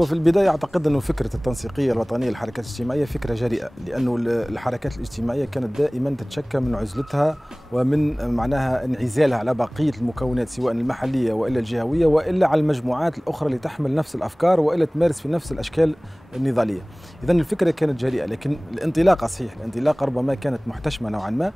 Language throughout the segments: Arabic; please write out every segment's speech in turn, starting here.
هو في البداية أعتقد أنه فكرة التنسيقية الوطنية للحركات الاجتماعية فكرة جريئة لأنه الحركات الاجتماعية كانت دائما تتشكى من عزلتها ومن معناها انعزالها على بقية المكونات سواء المحلية وإلا الجهوية وإلا على المجموعات الأخرى اللي تحمل نفس الأفكار وإلا تمارس في نفس الأشكال النضالية. إذا الفكرة كانت جريئة لكن الانطلاقة صحيح الانطلاقة ربما كانت محتشمة نوعا ما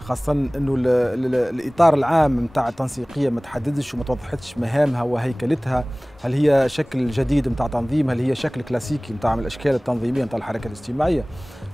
خاصة أنه الإطار العام نتاع التنسيقية ما تحددش وما توضحتش مهامها وهيكلتها هل هي شكل جديد نتاع تنظيم هل هي شكل كلاسيكي نتاع الأشكال التنظيمية نتاع الحركة الاجتماعية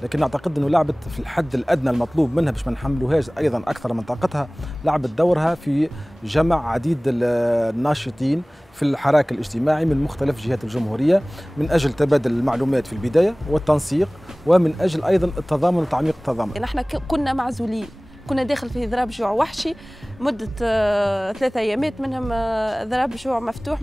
لكن أعتقد أنه لعبت في الحد الأدنى المطلوب منها باش ما نحملوهاش أيضا أكثر من طاقتها لعبت دورها في جمع عديد الناشطين في الحراك الاجتماعي من مختلف جهات الجمهورية من أجل تبادل المعلومات في البداية والتنسيق ومن أجل أيضا التضامن وتعميق التضامن. نحن كنا معزولين. كنا داخل في ضراب جوع وحشي مدة آه، ثلاثة أيامات منهم آه، ضراب جوع مفتوح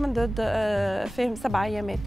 من آه، فيهم سبع أيامات.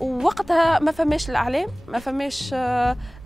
ووقتها ما فماش الإعلام ما فماش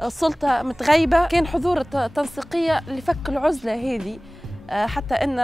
سلطة متغيبة. كان حضور التنسيقيه لفك العزلة هذه حتى إن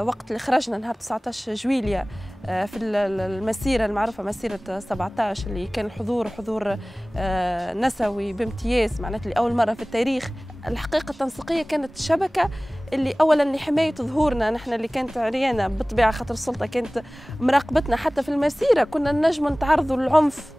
وقت اللي خرجنا نهار 19 جويليا في المسيرة المعروفة مسيرة 17 اللي كان الحضور حضور آه، نسوي بامتياز معناتها لأول مرة في التاريخ. الحقيقة التنسيقية كانت شبكة اللي أولا لحماية ظهورنا. نحن اللي كانت عريانة بالطبيعة خاطر السلطة كانت مراقبتنا. حتى في المسيرة كنا نجم نتعرضوا للعنف.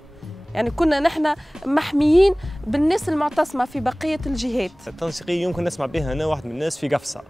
يعني كنا نحن محميين بالناس المعتصمة في بقية الجهات. التنسيقية يمكن نسمع بها أنا واحد من الناس في قفصة.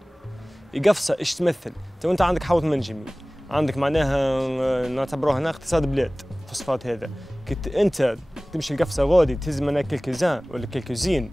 قفصة إيش تمثل؟ تو أنت عندك حوض منجمي. عندك معناها آه، نعتبروه هنا اقتصاد بلاد فوسفات هذا. كنت انت تمشي القفصه غادي تهز منها كيلكوزان ولا كيلكوزين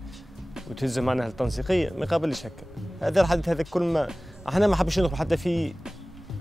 وتهز معناها التنسيقية ما يقابلش هكا. هذا الحديث هذا كل ما إحنا ما حبش ندخل حتى في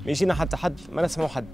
ما يجينا حتى حد ما نسمعوا حد.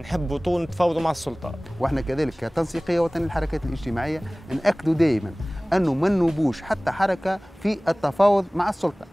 نحبوا طول نتفاوضوا مع السلطة. وإحنا كذلك كتنسيقية وطنية الحركات الاجتماعية ناكدوا دائما أنه ما نوبوش حتى حركة في التفاوض مع السلطة.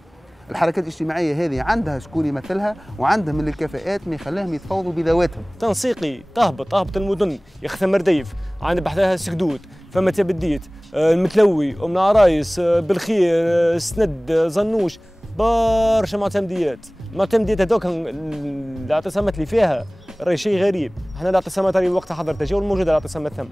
الحركات الاجتماعية هذه عندها شكون يمثلها وعندها من الكفاءات ما يخليهم يتفاوضوا بذواتهم. تنسيقي تهبط تهبط المدن يخث مرديف عند بحثها سكدود فما تبديت آه، المتلوي أم عرايس آه، بالخير آه، سند زنوش برشا معتمديات. المعتمديات هذوك الاعتصامات اللي فيها راهي شيء غريب. إحنا الاعتصامات اللي وقتها حضرتها جو الموجودة الاعتصامات ثم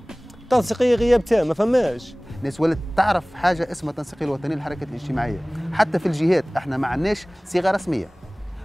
تنسيقية غياب تام ما فماش؟ الناس ولات تعرف حاجة اسمها التنسيقية الوطنية للحركات الاجتماعية. حتى في الجهات إحنا ما عندناش صيغه رسمية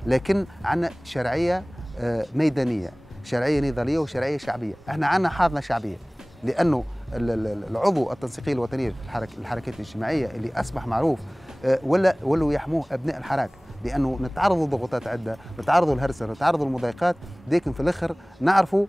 لكن عندنا شرعية آه، ميدانية شرعية نضالية وشرعية شعبية. إحنا عندنا حاضنه شعبية لأنه العضو التنسيقية الوطنية للحركات الاجتماعية اللي أصبح معروف آه، ولا ولوا يحموه أبناء الحراك. لأنه نتعرضوا لضغوطات عدة نتعرضوا للهرسه نتعرضوا للمضايقات لكن في الآخر نعرفوا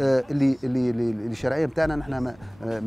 اللي اللي اللي الشرعية بتاعنا نحن آه،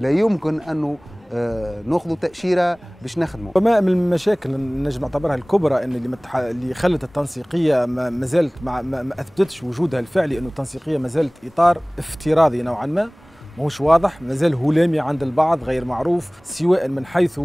لا يمكن انه آه، ناخذوا تأشيرة باش نخدموا. وما من المشاكل نجم نعتبرها الكبرى إن اللي متح... اللي خلت التنسيقية ما زالت ما, ما اثبتتش وجودها الفعلي إنه التنسيقية ما زالت إطار افتراضي نوعا ما ماهوش واضح. مازال هلامي عند البعض غير معروف سواء من حيث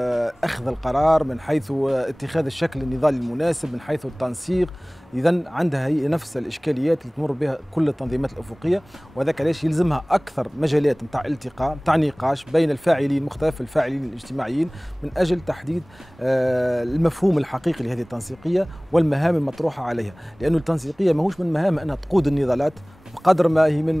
أخذ القرار من حيث اتخاذ الشكل النضالي المناسب من حيث التنسيق. اذا عندها هي نفس الإشكاليات اللي تمر بها كل التنظيمات الأفقية وذاك علاش يلزمها أكثر مجالات نتاع التقاء نتاع نقاش بين الفاعلين مختلف الفاعلين الاجتماعيين من أجل تحديد آه، المفهوم الحقيقي لهذه التنسيقية والمهام المطروحة عليها. لأنه التنسيقية ماهوش من مهامها أنها تقود النضالات بقدر ما هي من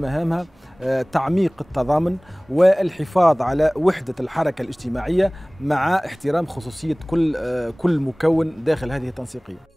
مهامها آه، تعميق التضامن والحفاظ على وحدة الحركة الاجتماعية مع احترام خصوصية كل آه، كل مكون داخل هذه التنسيقية.